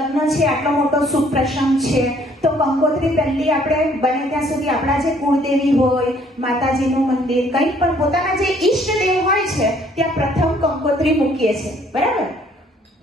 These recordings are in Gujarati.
છે, આટલો મોટો શુભ પ્રસંગ છે, તો કંકોત્રી પહેલી આપણે બને ત્યાં સુધી આપણા જે કુળદેવી હોય, માતાજીનું મંદિર, કંઈ પણ પોતાના જે ઈષ્ટદેવ હોય છે, ત્યાં પ્રથમ કંકોત્રી મૂકીએ છીએ. બરાબર?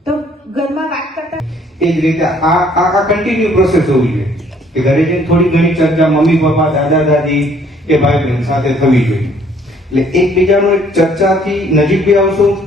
તો ઘરમાં વાત કરતા એ જ રીતે આ આ કન્ટિન્યુ પ્રોસેસ હોવી જોઈએ. કે ઘરે જઈને થોડી ઘણી ચર્ચા મમ્મી, પપ્પા, દાદા, દાદી કે ભાઈ બહેન સાથે થવી જોઈએ. એટલે એકબીજાનો ચર્ચાથી નજીક બી આવશું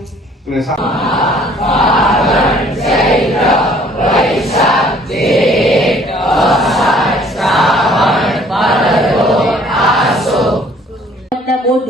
અને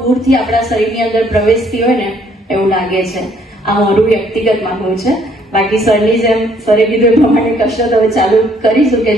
દૂરથી આપણા શરીરની અંદર પ્રવેશતી હોય ને, એવું લાગે છે. આ મારું વ્યક્તિગત માનવું છે. બાકી સરની જેમ સરે કીધું એ પ્રમાણે કસરત હવે ચાલુ કરીશું કે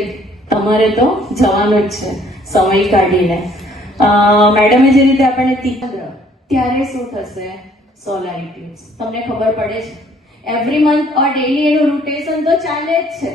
તમારે તો જવાનું જ છે. સમય કાઢીને. મેડમે જે રીતે આપણને તીવ્ર ત્યારે શું થશે? સોલાર ઇક્લિપ્સ તમને ખબર પડે છે. એવરી મંથ ઓર ડેલી એનું રોટેશન તો ચાલે જ છે.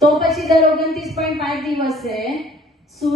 તો પછી દર ઓગણત્રીસ પોઈન્ટ પાંચ દિવસે